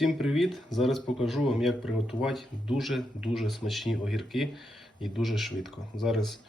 Всім привіт! Зараз покажу вам, як приготувати дуже-дуже смачні огірки і дуже швидко. Зараз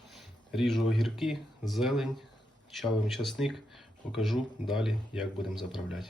ріжу огірки, зелень, чавим часник. Покажу далі, як будемо заправляти.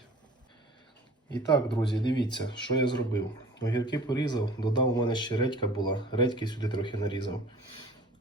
І так, друзі, дивіться, що я зробив. Огірки порізав, додав у мене ще редька була. Редьки сюди трохи нарізав.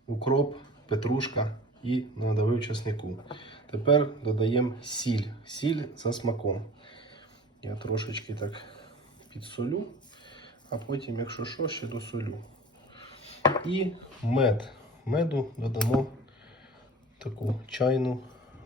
Укроп, петрушка і надавив часнику. Тепер додаємо сіль. Сіль за смаком. Я трошечки так підсолю, а потім, якщо що, ще досолю. І мед. Меду додамо таку чайну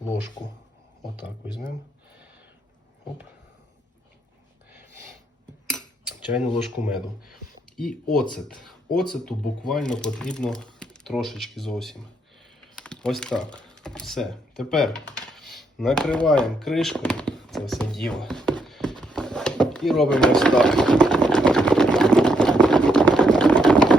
ложку. Отак візьмемо. Оп. Чайну ложку меду. І оцет. Оцету буквально потрібно трошечки зовсім. Ось так. Все. Тепер накриваємо кришкою це все діло. І робимо ось так.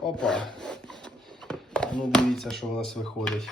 Опа. Ну, дивіться, що в нас виходить.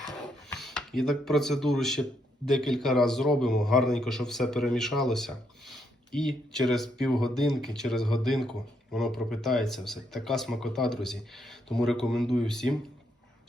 І так процедуру ще декілька разів зробимо. Гарненько, щоб все перемішалося. І через півгодинки, через годинку воно пропитається все. Така смакота, друзі. Тому рекомендую всім.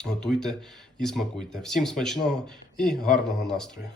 Готуйте і смакуйте. Всім смачного і гарного настрою.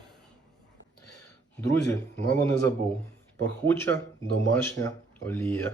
Друзі, мало не забув. Пахуча домашня олія.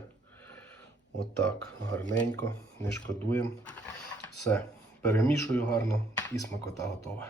Отак, гарненько, не шкодуємо. Все, перемішую гарно і смакота готова.